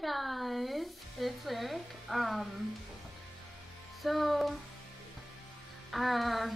guys, it's Lyric. Um, so, uh,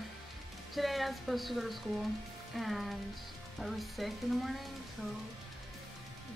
today I was supposed to go to school and I was sick in the morning, so,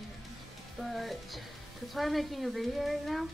yeah. But, that's why I'm making a video right now.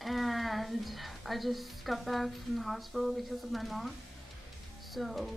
And I just got back from the hospital because of my mom. So,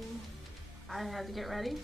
I had to get ready.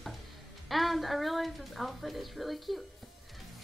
And I realized this outfit is really cute.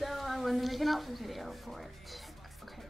So I wanted to make an outfit video for it. Okay.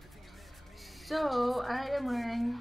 So I am wearing,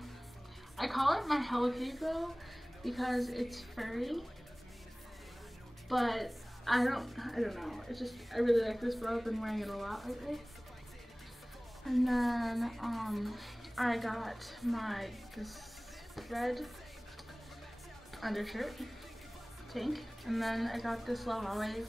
I call it my Hello Kitty bow because it's furry. But I don't, I don't know. It's just, I really like this bow. I've been wearing it a lot lately. And then, um, I got my, this red undershirt, tank. And then I got this Love Always,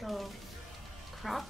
the crop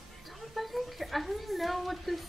I think, I don't even know what this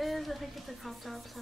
is. I think it's a crop top, so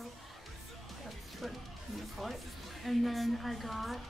that's what I'm gonna call it. And then I got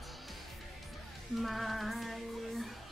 my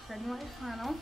red and white flannel.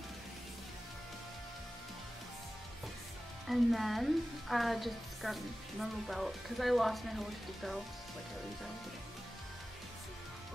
And then I just got a normal belt because I lost my Hello Kitty belt, like I always do.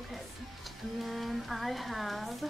Okay, and then I have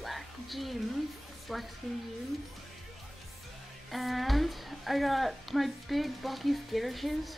black jeans, black skinny jeans. And I got my big bulky skater shoes.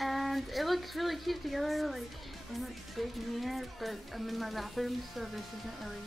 And it looks really cute together, like in a big mirror, but I'm in my bathroom, so this isn't really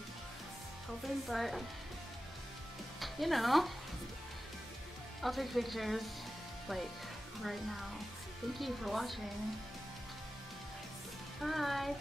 helping, but you know, I'll take pictures like right now. Thank you for watching. Bye.